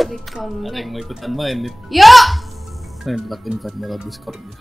Ada yang mau ikutan main nih. Yuk! Main tak invite lewat Discord ya.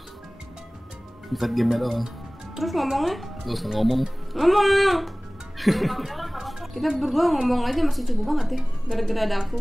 Invite game doang. Terus ngomongnya? Gak usah ngomong. Ngomong! Kita berdua ngomong aja masih cukup banget ya Gara-gara ada aku.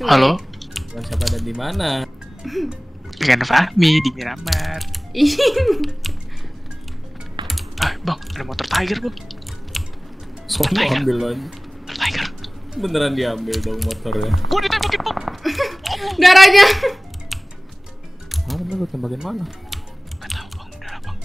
Halo, Bukan siapa ada di mana. dengan Fahmi di Miramar. Ih, Ah, bang, ada motor Tiger bang. Soalnya Tiger. ambil aja. Motor Tiger. Beneran diambil dong motornya. Gue ditembakin bang. Darahnya Mana lu tembakin mana? Gak tau bang, udah lah bang.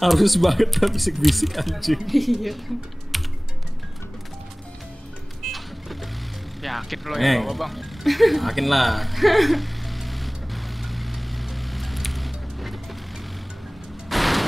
Harus banget lah bisik-bisik anjing. Iya Yakin lo ya bawa bang. Makin lah.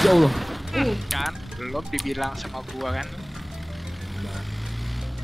Ya Allah. Uh, Kan, belum dibilang sama gua kan.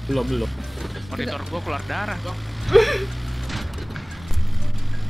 Belum belum. Monitor gua keluar darah bang.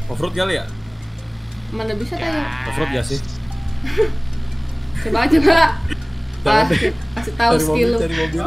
Offroad kali ya? Mana bisa tanya? Offroad gak sih? Coba aja pak. Kasih, kasih tahu Cari skill mobil, lu cari mobil.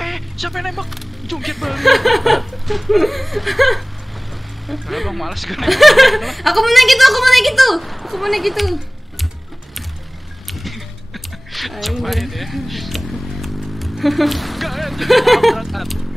Eh, siapa yang nembak? Jungkir balik. Bang gue. Aku mau naik gitu, aku mau naik gitu Aku mau naik ya.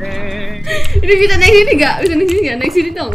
Eh. Ini bisa naik sini gak? Bisa naik sini gak? Naik sini dong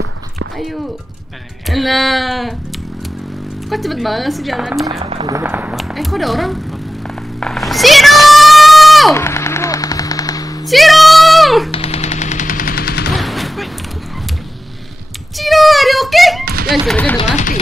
Ayo Eh, Nah Kok cepet banget sih jalannya? Eh kok ada orang? Shiro! Shiro, ada Ya, Shiro udah mati.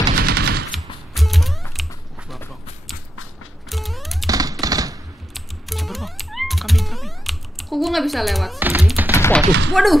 Kok gue nggak bisa lewat sini? Waduh. Waduh,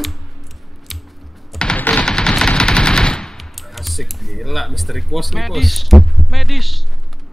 Asik gila, misteri quest nih Medis, medis.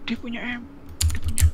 Dia punya M. Dia punya.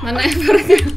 mana evernya?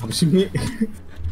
Apa sih Mi?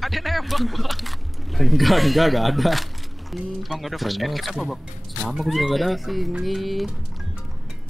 Ada yang nembak bang. enggak, enggak, enggak ada. Bang ada first aid kit apa bang? Sama aku juga enggak ada. Di sini.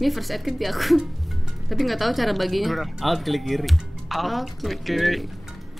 Ini first aid kit di aku. Tapi nggak tahu cara baginya. Alt klik kiri. Alt, Oke. oke.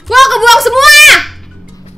Wah, kebuang semua!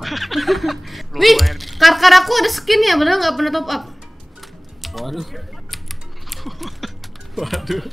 Wih, kar-kar aku ada skin ya, padahal nggak pernah top up. Waduh. Waduh.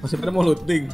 Masih pada mau looting.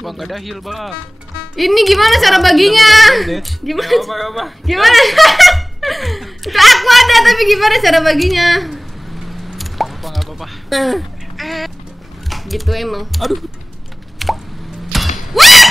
Bang gak ada heal bang. Ini gimana cara baginya? Gimana? Gak. Gimana? Itu aku ada tapi gimana cara baginya? Apa gak apa-apa. Gitu emang. Aduh. Wah!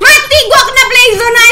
Mati gua kena play zone.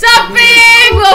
Capek gua.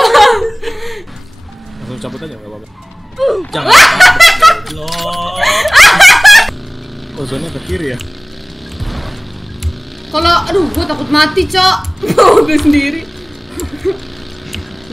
Langsung cabut aja enggak apa-apa. Jangan. Goblok. Oh, zona ke kiri ya? Kalau aduh gua takut mati, Cok. Gue sendiri.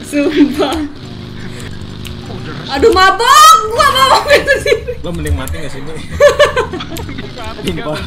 Sumpah. Oh, Aduh mabok, gua mabok itu sini. Lo mending mati gak sih? Sumpah.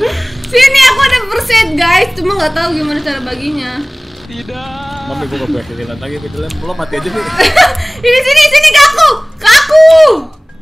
Sini aku ada perset guys, cuma nggak tahu gimana cara baginya. Tidak. Mami gue gak boleh kehilangan lagi, Mi. Lo mati aja, Mi. ini sini sini ke aku, ke aku.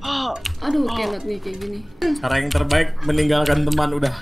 Ah, Aduh, cannot nih kayak gini. Cara yang terbaik meninggalkan teman udah.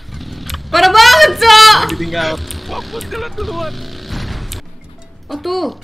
Parah banget, Cok. Ditinggal. fokus jalan duluan. Oh tuh.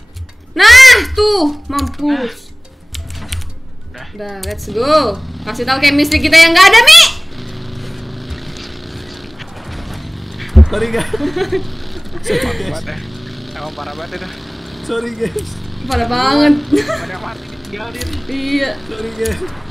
Nah, tuh, mampus. Udah. Udah, let's go. Kasih tahu chemistry kita yang nggak ada, Mi. Sorry, guys. Parah banget ya. Emang parah banget itu. Sorry, guys. Parah banget. Ada yang mati ditinggalin. iya. Sorry, guys.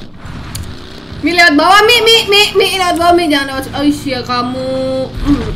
Mi lewat bawah, Mi, Mi, Mi, Mi lewat bawah, Mi jangan lewat. Oh iya kamu. Hmm.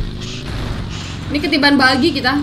Ini ketiban bagi kita.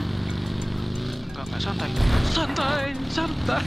Enggak, enggak santai. Santai, santai.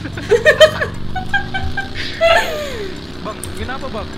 bang, ini apa bang?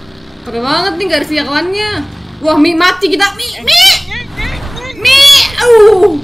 Parah banget nih garis kawannya. Wah, Mi mati kita. Mi, Mi, Mi. Uh.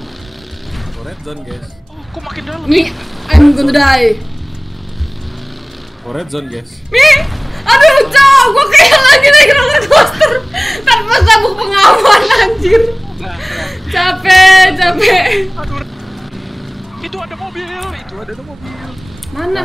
Oh, red zone, guys. Oh, kok makin dalam? Mi, I'm gonna die. Oh, red zone, guys. Mi, aduh, cowok, gua kayak lagi naik roller coaster tanpa sabuk pengaman anjir. Capek, capek. Aduh, Itu ada mobil, itu ada mobil. Mana?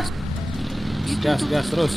Gas, gas terus.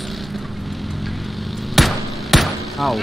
Au.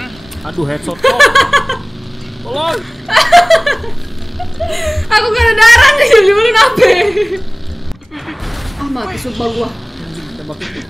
Aduh headshot kok. Tolong. Aku ada darah nih, jadi lu nape? Ah mati sumpah gua. Anjing tembakin.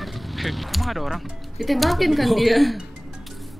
Emang ada orang? Ditembakin kan dia.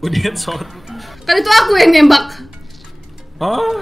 Udah headshot. Kan itu aku yang nembak. Oh.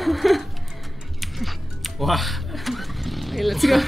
Wah, Ayo, let's go.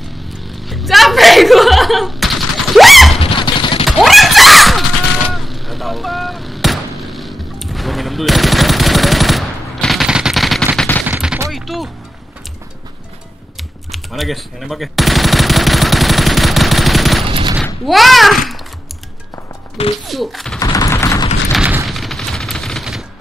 Capek gua. Wah! Orang cak! nggak tahu. Gua minum dulu ya. Oh itu. Mana guys? Yang nembak ya? Wah! Lucu.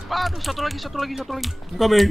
Aduh, satu lagi, satu lagi, satu lagi. Coming.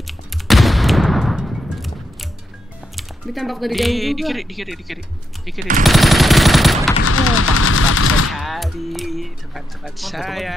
Ditembak dari Di, jauh di juga. kiri, di kiri, di kiri, di kiri. Oh, mantap sekali teman-teman saya.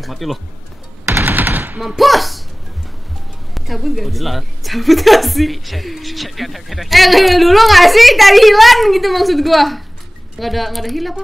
Eh, mati loh. Mampus! Cabut gak Oh sih? jelas. Cabut gak sih? Eh, dulu gak sih? Tadi hilang gitu maksud gua. Gak ada, gak ada heal apa?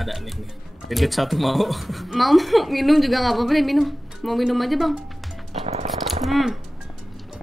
Ada nih nih. Edit satu mau. Mau minum juga nggak apa-apa deh minum. Mau minum aja bang. Hmm.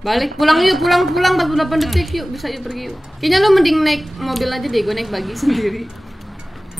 Balik pulang yuk pulang pulang 48 detik yuk bisa yuk pergi yuk. Kayaknya lu mending naik mobil aja deh gue naik bagi sendiri.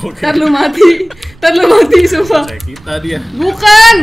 Oke. Ntar lu mati, ntar lu mati sumpah. Saya kita dia. Bukan.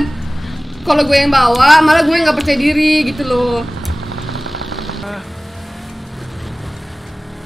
Kalau gue yang bawa malah gue nggak percaya diri gitu loh.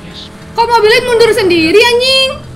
Yes. Kok mobilnya mundur sendiri anjing?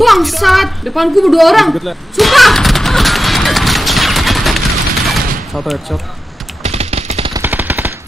Bangsat, depanku berdua orang. Sumpah. Satu headshot.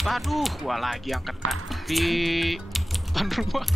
Aduh, gua lagi yang kena di depan rumah.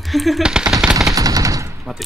Mati.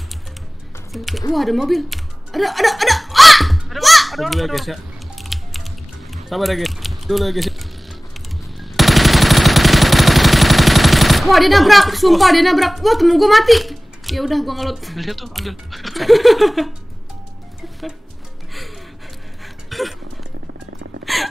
Wah, ada mobil. Ada ada ada. Ah! Ada, ada, Tunggu dulu ya guys ya. Sabar ya guys. Dulu ya guys. ya. Wah, dia nabrak. Sumpah dia nabrak. Wah, temen gue mati. Ya udah, gua ngelut. Ambil tuh, ambil.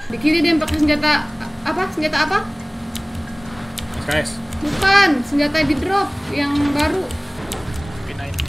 Di kiri dia pakai senjata apa? Senjata apa? SKS. Bukan, senjata di drop yang baru. P90.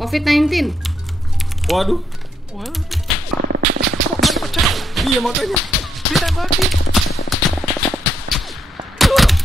COVID-19. Waduh. Wah. Kok nggak pecah? Iya makanya. Ditembakin.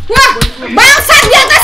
Wah, bangsat di atas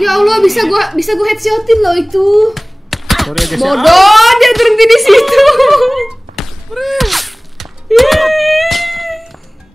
Ya Allah, bisa gua bisa gua headshotin loh itu. Sorry guys ya. Bodoh, dia berhenti di situ.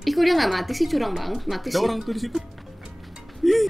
Ih, kok dia nggak mati sih curang banget, mati Ada sih. orang tuh di situ. Ih.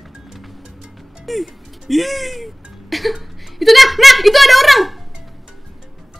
Itu nah, nah, itu ada orang.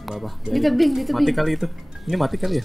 Apa. Di tebing, di Mati tebing. kali itu. Ini mati kali ya?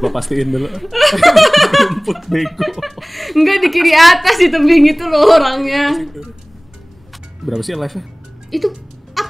Gua pastiin dulu. Rumput bego. Enggak di kiri atas di tebing itu loh orangnya. Berapa sih live-nya? Itu up.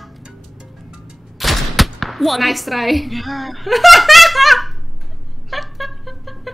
Wah, Nice try. Ya,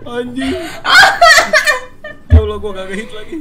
anjing. ya Allah, gua gak hit lagi.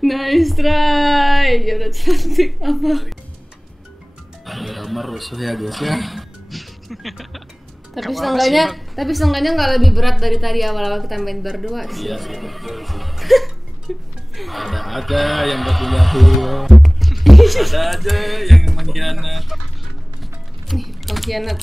Nice try. Ya udah cantik apa? Drama rusuh ya guys ya. Tapi seenggaknya, tapi seenggaknya nggak lebih berat dari tadi awal-awal kita main berdua sih. Iya sih betul sih. Ada aja yang gak punya hero. Ada aja yang mengkhianat. Nih, pengkhianat.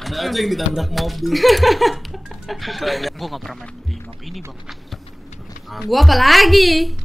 Ada aja yang ditabrak mobil. gua nggak pernah main di map ini bang. Gua apa lagi?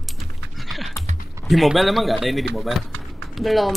Di mobile emang nggak ada ini di mobile. Belum,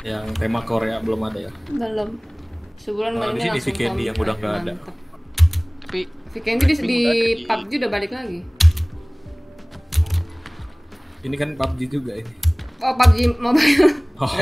Yang tema Korea belum ada ya. belum. Sebulan Kalau di mainnya sini Vikendi yang udah nggak ada. Tapi Vikendi di, di di- PUBG udah balik lagi. Ini kan PUBG juga ini. Oh, PUBG mobile. Oh,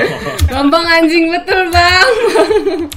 Gampang anjing betul, Bang.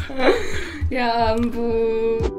ya ampun.